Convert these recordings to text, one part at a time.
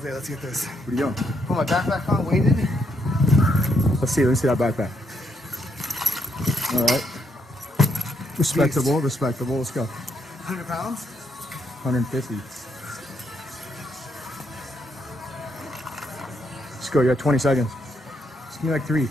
day. Let's get this. What are you doing? Put my backpack on, weighted. Let's see. Let me see that backpack. All right. Respectable. Respectable. Let's go. 100 pounds. 150. Let's go. You got 20 seconds. Just give me like three.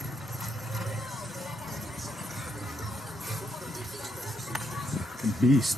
Beast.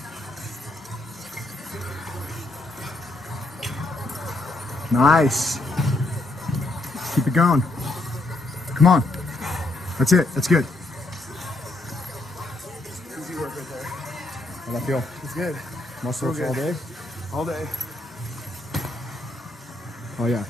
Nice. Keep it going. Come on. That's it. That's good. Easy work right there. How do I feel? It's good. Muscles all day? All day. Oh yeah.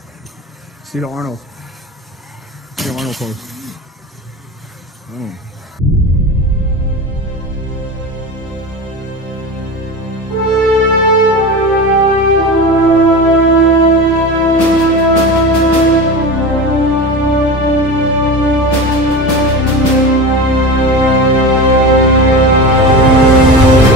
See the Arnold. See the Arnold pose. Oh.